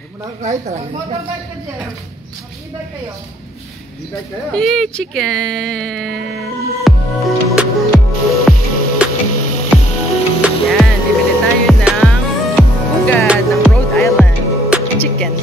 Hindi mo nakakahit talaga. Motorbike ka dyan. Mag-e-bike kayo. Di-bike kayo. Yay, chicken! Yan, bibili tayo ng ugad ng Rhode Island chickens.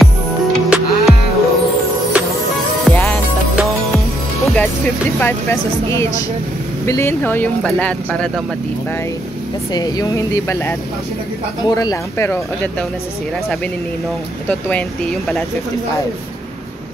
Yan, tatlong ugad, 55 pesos each. Bilhin ho yung balat para daw matibay. Kasi yung hindi balat, mura lang pero agad daw nasisira. Sabi ni Ninong, ito 20, yung balat 55.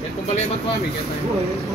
Yan kung balay magkami, kaya tayo. Eh.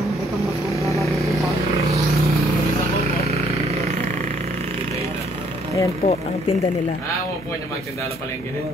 Ayan po, ang tinda nila. Ah, po niya magtindala pala yung ganyan.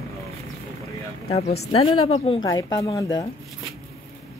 Tapos, nanola pa pong kay, pamanganda.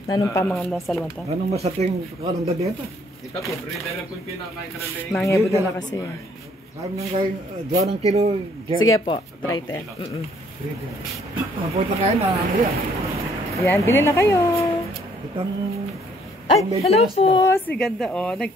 Nanong pamanganda sa lamata. Anong masating kalanda dito? Ito po, breeder lang po yung pinakain ka na Mangebo na kasi. Kaya nang kayo, doon ng kilo. Jen. Sige po, try te. Mm-mm. Sige. Mapunta kayo na ano yan. Ayan, bili na kayo. Itang... Ay, hello po. Si ganda, oh. Nag...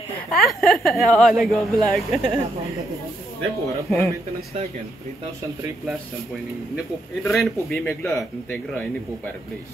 Oo, nag-vlog. Hindi po, harap po maintenance tag yan. 3,003 plus. Yan po, yung- hindi po, ito rin po, BMEG la, Integra, hindi po fireplace.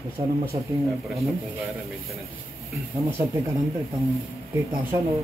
na. Saan ang pares ano? na pong karan, maintenance. Ang masating ka nang itang 3,000 o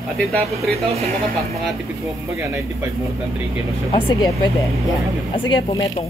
At yung tapo 3,000, makapak, makatipid mo kumbaga, 95 more than 3 kilos siya. Ah, sige, pwede. Yan. Ah, sige po, metong.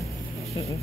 Mm-mm.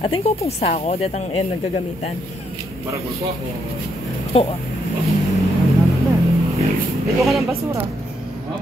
Atin ko pong sako, detang eh, nagagamitan. Maragol po ako. Oo. Dito ka ng basura. Oh,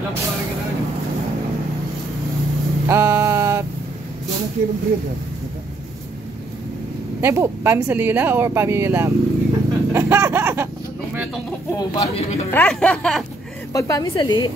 ilang po rin ginagawa? Ah, Doon ang kilong breeder. Po, pami sa liyula or pami yulam? Nung metong mo po, kami. Pag pami sa li,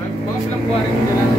Mga silang po rin ginagawa.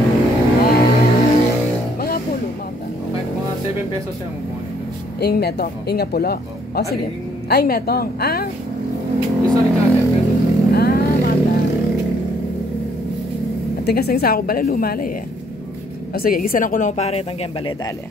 mga pulo, mga ta. Kahit mga 7 pesos siya mo po. Ing metong, ing nga pulo. O sige. Ay, metong. Ah, Isa rin ka, 10 pesos. ah, mga ta. Ating kasing sako bala, lumalay eh. O sige, gisa ng kuno pare, tanggihan bale, dali.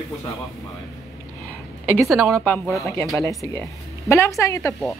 Pati po sa ako, kumakain. Eh, gisa na ko na pamburot ng kiyambale, sige. Bala ako saan ito po?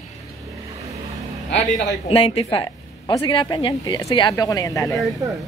Ah, na kayo po. 95. O sige na pa yan. Sige, abi ako na yan, dali. Ito eh.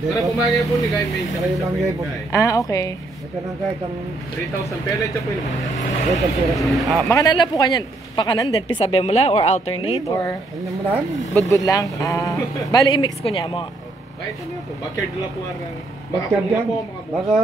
Pero pumagay po ni Guy May sa Kayo sa mangay po. Ah, okay. Ito nang kahit ang... 3,000 pelet siya po yun. Ah, makanala po kanyan. Pakanan din, pisabe mo la, or alternate, or Ang namulaan. budbud lang. Ah, bali, i-mix ko niya mo. Kahit ano po, backyard lang po ang... Backyard Makakulong yan. Baka...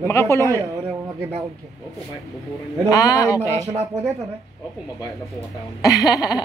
Makakulong. Tayo, o na makibakod siya. Opo, kahit buburan Ano niyo. Ah, ah, okay. Makasala po dito, no? Opo, mabait na po katawang.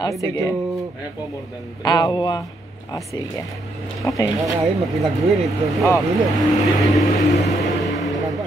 o, sige. Ayan po, more than... Awa. O, sige. Okay. Kakain, makilagwin. Ito, Oh.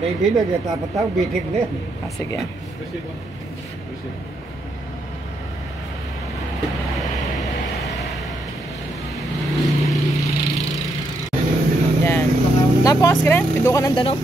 Ready na, dapat tao, bitig na. O, sige. Receive po. Receive. Yan. Napakas ka rin? Pido ka ng danom.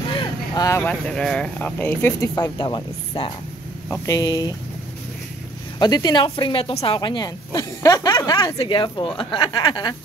ah, waterer. Okay. 55 daw ang isa. Okay. O, di tinaka-free mo itong sako kanyan. Sige po.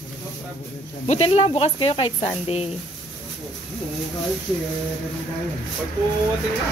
Buti na lang bukas kayo kahit Sunday. Kahit si, eh, ganun tayo. Pag po ating na.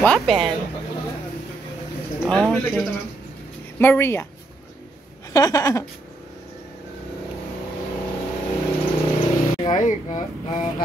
Wapen. Okay. Maria. Kaya, ka-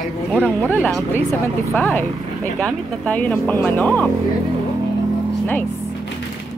mo. Murang-mura lang. 375. May gamit na tayo ng pangmanok. Nice.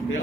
Ka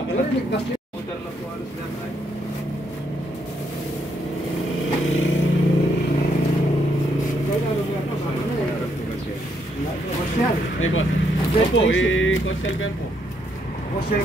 na. Ay, boss. Opo, eh, Coastal Bell po.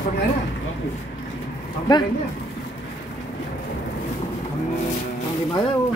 Pa nga na. Opo. Ang Ba? Ang- Ang limaya, oh.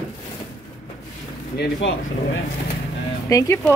Ngayon po, Thank you po.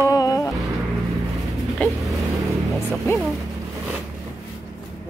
Okay. Nice of me, no?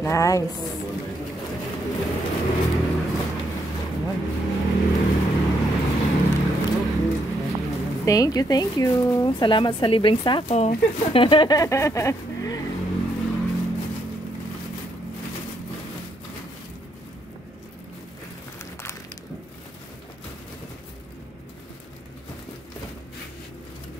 Nice. Thank you, thank you. Salamat sa libreng sako.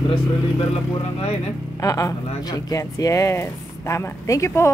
Stress reliever lang po lang kain eh. Talaga. Chickens, yes. Tama. Thank you po.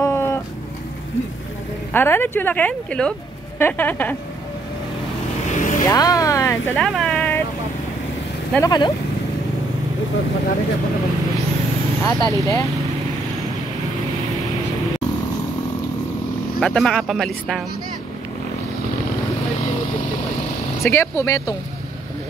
Ara na chula ken, kilob. Yan, salamat. Nano ka no? Ah, tali de. Bata makapamalis na. Sige po, metong.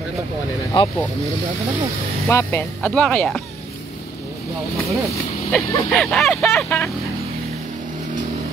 Ito po kanina. Opo. Meron ba naman? Wapen. Adwa kaya? Hindi ako magalit.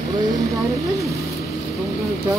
Pero yung gamit na yun. Kung sa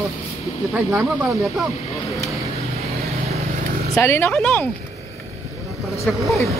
55 naman, parang dito. Sali na ka nung. Para sa kuwain.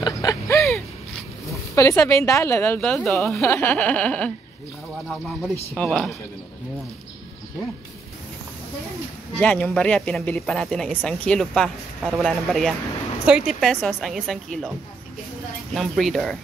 Pali sa bendala, daldaldo. Hinawa na ako mamalis. Owa. Ayan. Okay. Yan, yung barya, pinambili pa natin ng isang kilo pa para wala ng barya. 30 pesos ang isang kilo ng breeder.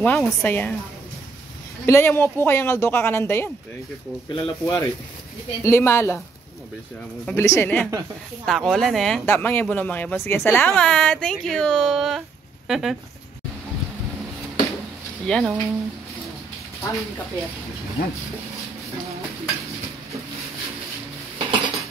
Wow, ang saya. Pila niya mo po kayang aldo ka kananda yan? Thank you po. Pila na po ari? Lima la. Mabilis siya mo. Mabilis siya niya. Tako lang eh. Dap mangyebo na mangyebo. Sige, salamat. Thank you. Yan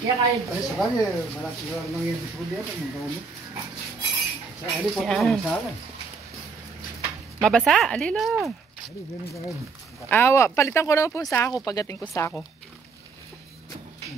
oh. Ayan. Ay, sa kanya, malaki lang nang yung ako, gamit. Sa ali pa Yan. ito, masala. Mabasa, alilo. Ali, ganun ka. Awa, palitan ko naman po sa ako pagdating ko sa ako.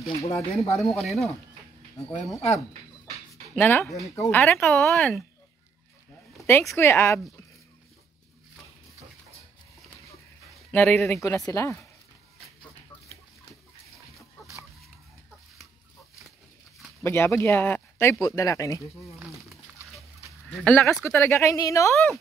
Yung pula din, paano mo kanino? Ang kuya mong ab. Ikaw. Arang kaon. Thanks, Kuya Ab. Naririnig ko na sila. Bagya-bagya. Tayo po, dala kayo ni. Ang lakas ko talaga kay Ninong.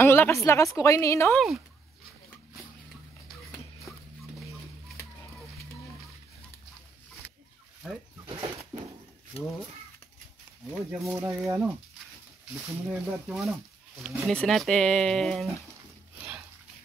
Ang lakas-lakas ko kay Ninong. Ay. Oo. Oo, dyan muna yung ano. Gusto mo na yung bat yung ano. Linisin natin.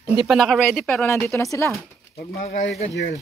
Hindi pa naka-ready pero nandito na sila. Pag makakaya ka, Jiel.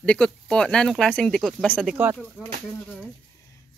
Dikot po. Nanong klaseng dikot? Basta dikot.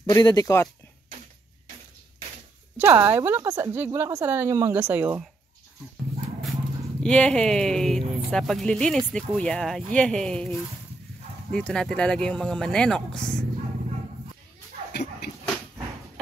Burrito dikot. Jai, walang, kasa Jig, walang kasalanan yung mangga sa'yo. Yehey! Sa paglilinis ni Kuya. Yehey! Dito natin lalagay yung mga manenox.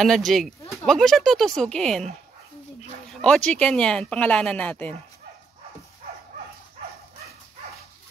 Ano, Jig? Wag mo siya tutusukin. O, chicken yan. Pangalanan natin.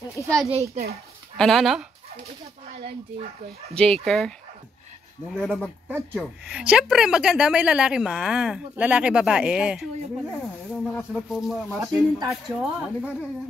Yung isa, Jaker. Ano, ano? Yung isa pangalan, Jaker. Jaker. Nung meron mag-tacho. Siyempre, maganda. May lalaki, ma. Lalaki, babae. Ano nakasunod po ma Pati masin. yung tacho. Ano ba na yan?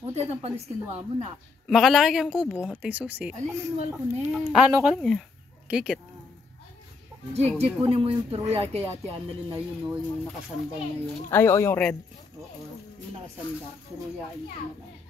Buti ng palis kinuha mo na. Makalaki ang kubo. Ito yung susi. Alilinwal ko na eh. Ano ka niya? Kikit. Jig, jig, kunin mo yung peruya kay Ate Annalyn na yun, oh, yung nakasandal na yun. Ay, oo, yung red. Oo, yung nakasandal. Peruyain ko na lang.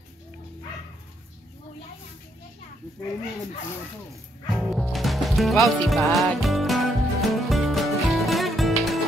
Wow, sipag.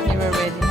They were ready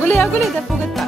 Aguli, aguli. Dahil pugad pa.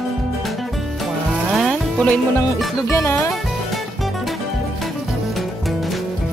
One. Punuin mo ng itlog yan, ha?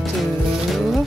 Two.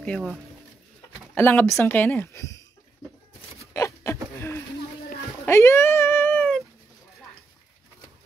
Okay, wow. Alang absang kaya na. Ayan!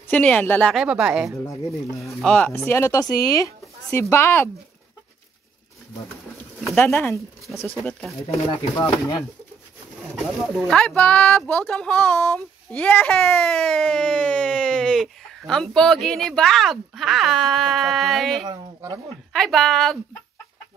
Sino yan? Lalaki, babae? Lalaki din. Oh, si ano to? Si? Si Bob. Bob. Dandahan. Masusugat ka. Ay, itang lalaki ako yan. Hi, Bob! Welcome home! Yay! Ang pogi ni Bob! Hi! Hi, Bob!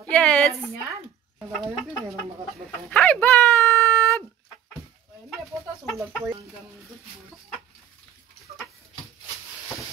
Yes! Hi, Bob!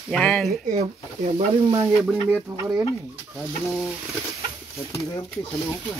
Yan. Eh, eh, eh, baling mga ibonimit mo ko rin eh. Sabi mo, sa tira yung sa loob ko.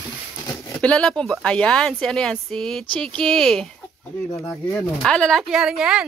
Pilala po ba? Ayan, si ano yan? Si Chiki. Hindi, lalaki yan oh. Ah, lalaki yan yan.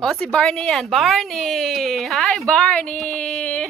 Oh, si Barney yan. Barney! Hi, Barney!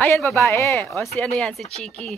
Ayan, babae. O, si ano yan? Si Chiki.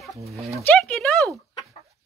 Chiki, no!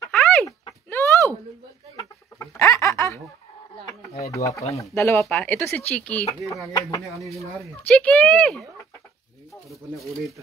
Hi! No! Ah, ah, ah. Ay, dua pa. Dalawa pa. Ito si Chiki. Mari. Chiki! Ano pa na ulit?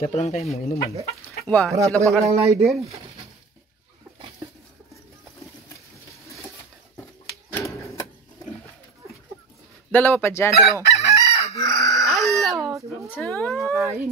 Kaya parang kayo mo, inuman. Wow, Para sila pa pa lang lay din. Dalawa pa dyan. Dalawa. Babagyan.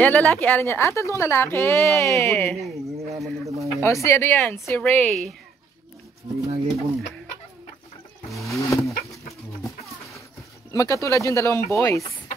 Yan, lalaki. Aran yan. Ah, tatlong lalaki. Hindi, hindi naman nito mga ngayon. O, si ano yan? Si Ray. Magkatulad yung dalawang boys.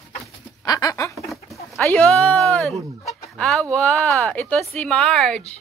Ayun! Awa! Ito si Marge.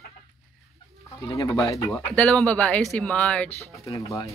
Pila niya babae, dua. Dalawang babae si Marge. Ito na babae.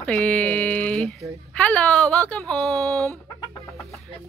Okay. Hello! Welcome home!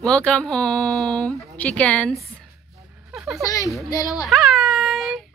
Welcome home! Chickens! Asa na yung dalawa? Hi!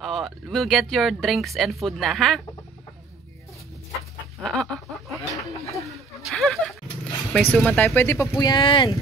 Oh, we'll get your drinks and food na, ha? Ah, ah, ah, ah, ah. May suman tayo. Pwede pa po yan.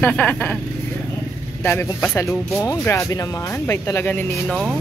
Dami kong pasalubong. Grabe naman. Bait talaga ni Nino.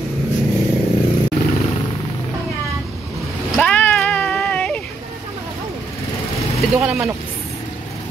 Bye! Dito ka na manok.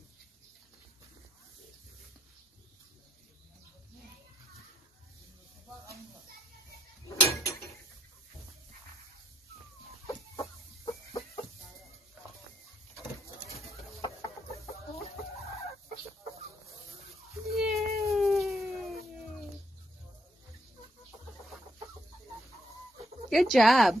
Good job.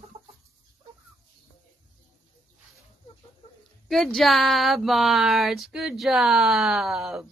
Good job, Marge. Good job.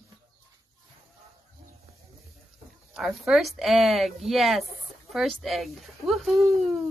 Our first egg. Yes, first egg. Woohoo!